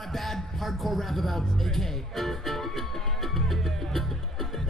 My bad hardcore rap about AK.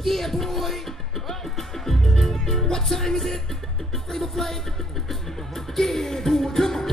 Yeah, boy. What time is it? Flavor Flav. Yeah, boy. Come on.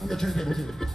On the turntable too.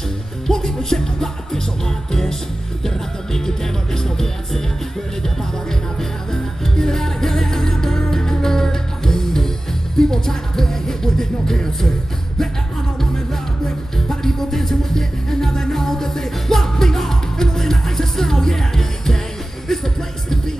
Won't even check the rock fish or rock fish. They're not to make you devilish, no fancy. Really, the power ain't a bad. Get out of here. I hate. People try to play a hit with it, no cancer. That I'm a woman love with. Lot of people dancing with it, and now they know that they love me off. In the ice and snow, yeah. It's the place to be.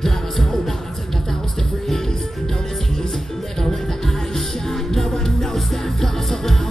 Drive us whole balance in the to freeze. No disease, never with the ice shot. No one knows that color surrounds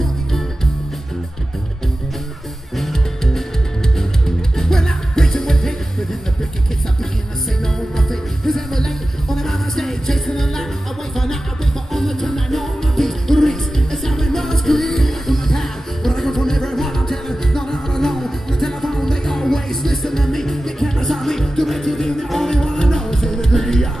The chasing the light. I wait for now, I wait for on the turn. I know my peace, race, it's how we must create on the path. But I go from everyone I'm telling, not out alone. On the telephone, they always listen to me. They cameras on me, direct TV, the only one I know is in the on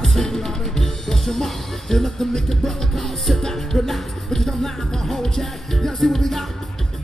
me. Rush your mom, you let them make your brother call. Sit back, relax, but you don't laugh the whole chat. Yeah, see what we got.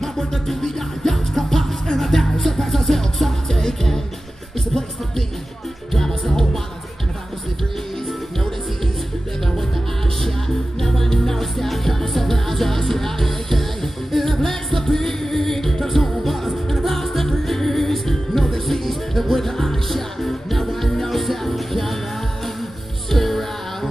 My word that do we got, yachts, pops, and a down, surpass ourselves, so take it. It's the place to be. Grab us the whole and if I was freeze, No that kind of surprise us, yeah,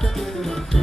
Don't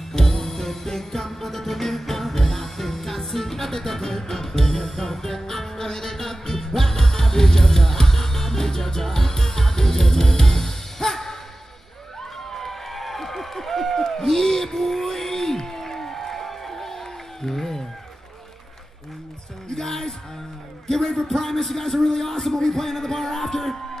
get ready for Primus. You guys are really awesome. We'll be playing at the bar after.